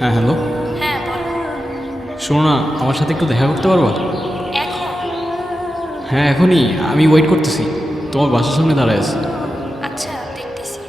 হ্যাঁ হ্যালো। হ্যাঁ শোনো না আমার সাথে একটু দেখা করতে পারবা? এখন? হ্যাঁ এখনই। আমি ওয়েট করতেছি। তোমার বাসার সামনে দাঁড়ায় আছি। আচ্ছা দেখতেছি।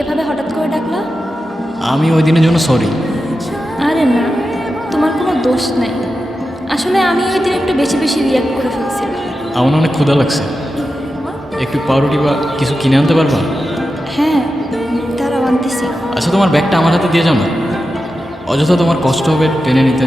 এভাবে হঠাৎ করে ডাকলা? আমি ওই দিনের জন্য সরি আরে না তোমার কোনো দোষ নাই। আসলে আমি ওই দিন একটু বেশি বেশি রিয়াক্ট করে ফেলছি আমার অনেক ক্ষুধা লাগছে। একটু পাউরুটি বা কিছু কিনে আনতে পারবা? হ্যাঁ আচ্ছা তোমার ব্যাগটা আমার হাতে দিয়ে যাও না। অযথা তোমার কষ্ট হবে টেনে নিতে।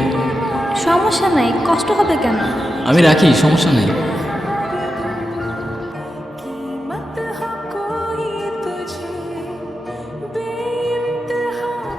সমস্যা নাই কষ্ট হবে কেন? আমি রাখি সমস্যা নেই।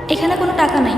এখানে কোনো টাকা নাই।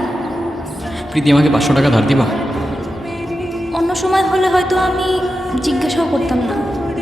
প্রীতি আমাকে পাঁচশো টাকা ধার দিবা? অন্য সময় হলে হয়তো আমি জিজ্ঞাসাও করতাম না।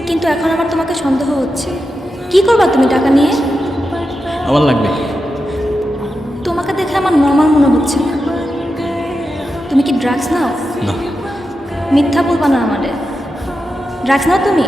কিন্তু এখন আমার তোমাকে সন্দেহ হচ্ছে। কি করবা তুমি টাকা নিয়ে? আবার লাগবে। আমার নর্মাল মনে হচ্ছে না। তুমি কি ড্রাগস নাও? না। মিথ্যা বলবা না আমাদের। ড্রাগস নাও তুমি?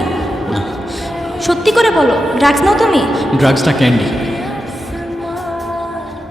সত্যি করে বলো ড্রাগস নাও তুমি? ড্রাগসটা candy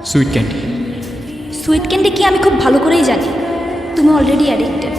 sweet candy sweet candy কি আমি খুব ভালো করেই জানি। তুমি অলরেডি অ্যাডিক্টেড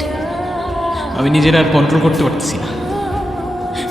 আমি নিজের আর কন্ট্রোল করতে পারতেছি না।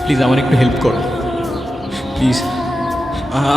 প্লিজ আমার একটু হেল্প করো। প্লিজ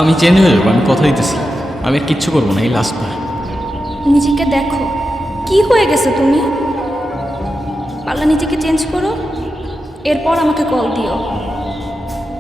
আমি চেঞ্জ হয়ে যাব আমি কথা দিতেছি। আমি আর কিচ্ছু করব না এই লাস্ট বার। নিজেকে দেখো। কি হয়ে গেছে তুমি? পাল্লা নিজেকে চেঞ্জ করো। এরপর আমাকে কল দিও।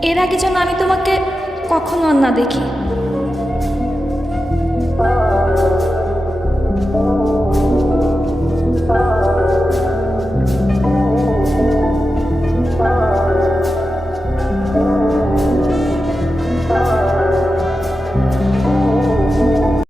এর আগে যেন আমি তোমাকে কখনো আর না দেখি।